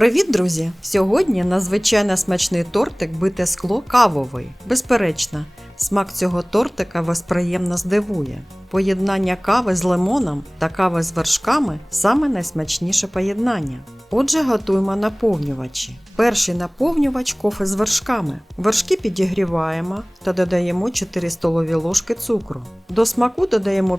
Привіт, друзі! Сьогодні надзвичайно смачний тортик бите скло кавовий. Безперечно, смак цього тортика вас приємно здивує. Поєднання кави з лимоном та кави з вершками саме найсмачніше поєднання. Отже, готуємо наповнювачі. Перший наповнювач кофе з вершками. Вершки підігріваємо та додаємо 4 столові ложки цукру. До смаку додаємо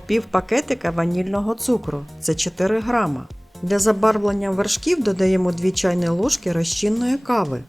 пів пакетика ванільного цукру це 4 грама. Для забарвлення вершків додаємо 2 чайні ложки розчинної кави.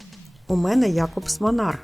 У мене Якобс Монарх.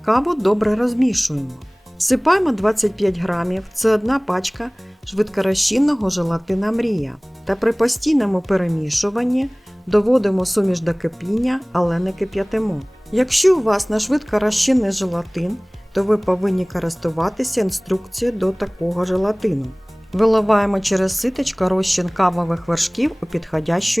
Каву добре розмішуємо. Всипаємо 25 грамів, це одна пачка швидкорозчинного желатина мрія. Та при постійному перемішуванні доводимо суміш до кипіння, але не кип'ятимо. Якщо у вас на швидкорозчинний желатин, то ви повинні користуватися інструкцією до такого желатину. Виливаємо через ситочко розчин кавових вершків у підходящу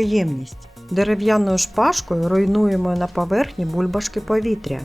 ємність. Дерев'яною шпажкою руйнуємо на поверхні бульбашки повітря.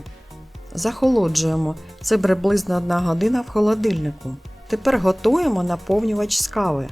Захолоджуємо. Це приблизно 1 година в холодильнику. Тепер готуємо наповнювач з кави.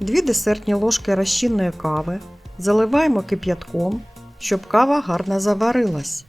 Дві десертні ложки розчинної кави. Заливаємо кип'ятком, щоб кава гарно заварилась.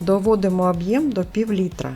Доводимо об'єм до пів літра.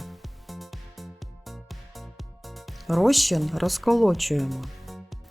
Розчин розколочуємо.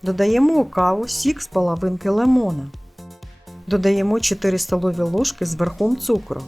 Додаємо у каву сік з половинки лимона. Додаємо 4 столові ложки з верхом цукру.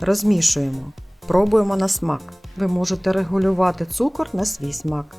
Розмішуємо. Пробуємо на смак. Ви можете регулювати цукор на свій смак.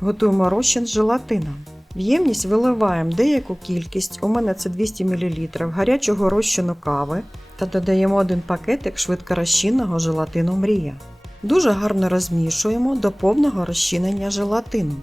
Готуємо розчин з желатином. В ємність виливаємо деяку кількість, у мене це 200 мл гарячого розчину кави та додаємо один пакетик швидкорозчинного желатину мрія. Дуже гарно розмішуємо до повного розчинення желатину.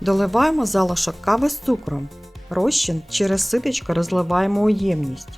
Доливаємо залишок кави з цукром. Розчин через ситочко розливаємо у ємність.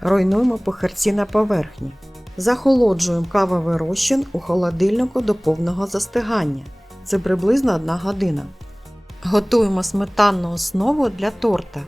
Руйнуємо похерці на поверхні. Захолоджуємо кавовий розчин у холодильнику до повного застигання. Це приблизно 1 година. Готуємо сметанну основу для торта.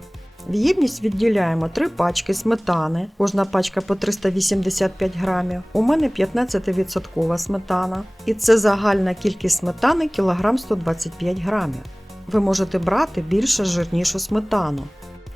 В ємність відділяємо 3 пачки сметани, кожна пачка по 385 грамів. У мене 15% сметана. І це загальна кількість сметани кілограм 125 грамів. Ви можете брати більше жирнішу сметану.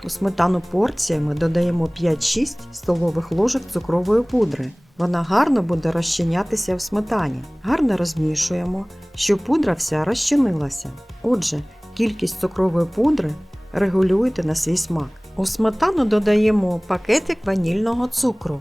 У сметану порціями додаємо 5-6 столових ложок цукрової пудри. Вона гарно буде розчинятися в сметані. Гарно розмішуємо, щоб пудра вся розчинилася. Отже, кількість цукрової пудри регулюєте на свій смак. У сметану додаємо пакетик ванільного цукру.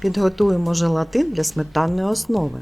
Підготуємо желатин для сметанної основи.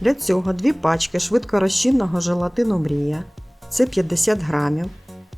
Для цього дві пачки швидкорозчинного желатину мрія це 50 грамів.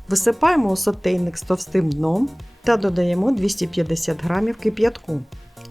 Висипаємо у сотейник з товстим дном та додаємо 250 грамів кип'ятку.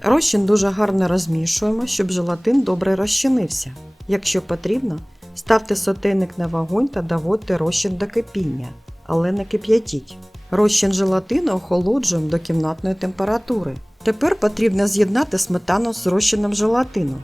Розчин дуже гарно розмішуємо, щоб желатин добре розчинився. Якщо потрібно, ставте сотейник на вогонь та доводьте розчин до кипіння, але не кип'ятіть. Розчин желатину охолоджуємо до кімнатної температури. Тепер потрібно з'єднати сметану з розчином желатину.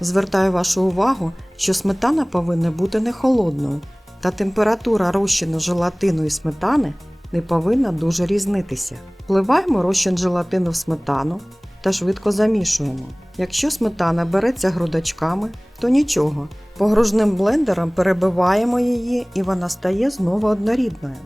Звертаю вашу увагу, що сметана повинна бути не холодною, та температура розчину желатину і сметани не повинна дуже різнитися. Вливаємо розчин желатину в сметану та швидко замішуємо. Якщо сметана береться грудочками, то нічого. Погружним блендером перебиваємо її і вона стає знову однорідною.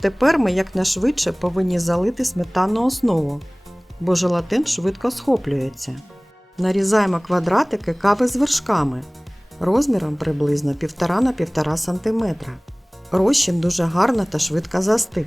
Тепер ми якнайшвидше повинні залити сметанну основу, бо желатин швидко схоплюється. Нарізаємо квадратики кави з вершками розміром приблизно 1,5 на 1,5 см. Розчин дуже гарно та швидко застиг.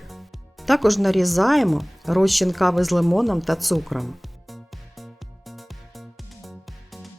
Також нарізаємо розчин кави з лимоном та цукром.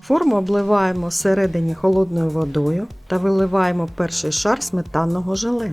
Форму обливаємо всередині холодною водою та виливаємо перший шар сметанного желе.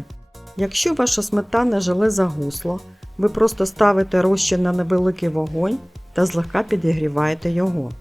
Якщо ваше сметанне желе загусло, ви просто ставите розчин на невеликий вогонь та злегка підігріваєте його.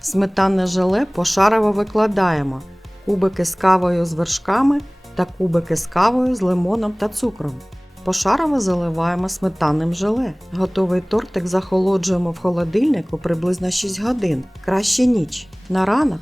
В сметанне желе пошарово викладаємо кубики з кавою з вершками та кубики з кавою з лимоном та цукром. Пошарово заливаємо сметанним желе. Готовий тортик захолоджуємо в холодильнику приблизно 6 годин, краще ніч. На ранок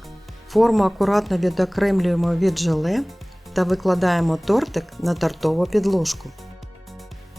форму акуратно відокремлюємо від желе та викладаємо тортик на тортову підложку.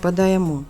Подаємо.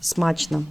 Смачно!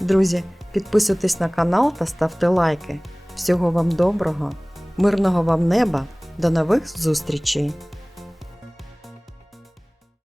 Друзі, підписуйтесь на канал та ставте лайки. Всього вам доброго, мирного вам неба До нових зустрічей!